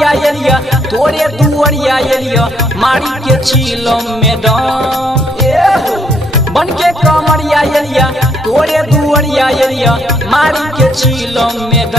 के एलिया तोरे दुआरिया एलिया मारी के चीलम मैडम बन के कमरिया एलिया तोरे दुआरिया एलिया मारी के चीलम में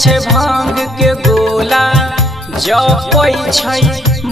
छै भाँग के गोला जपै छै,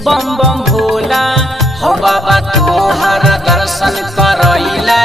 बम बम भोला हो बाबा, तोहर दर्शन करैले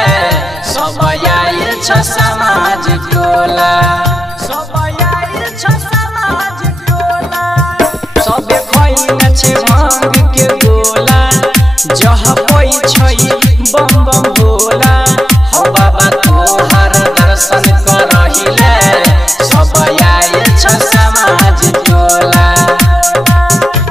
सब आयल छ समाज टोला। सब आयल छ समाज टोला। सबे खैने छै भाँग के गोला जहपै छै, बम बम भोला हो बाबा, तोहर दर्शन करहिले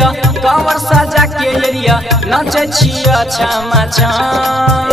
एरिया कांवर साजा के एरिया नाचे छिया छमा छम।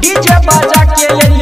डीजे बाजा के एरिया।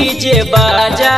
डीजे बाजा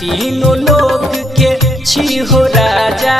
तीनों लोग के छी हो राजा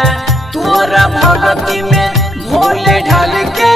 तोरा भगती में भोले ढल के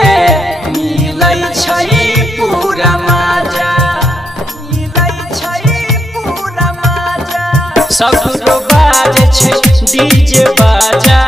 मिलै छै पूरा माजा मिलै छै पूरा माजा सबरो बाज छै डीजे बाजा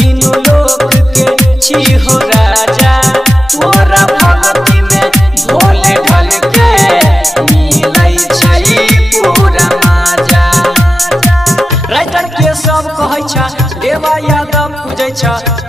तीनों लोग के छी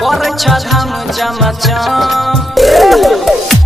और छधाम जमचम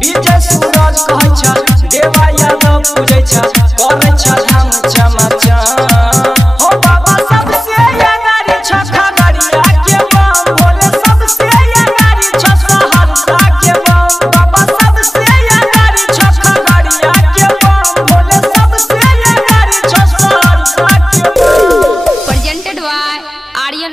विजय सूरज कहै छ देवा यादव पूजै छ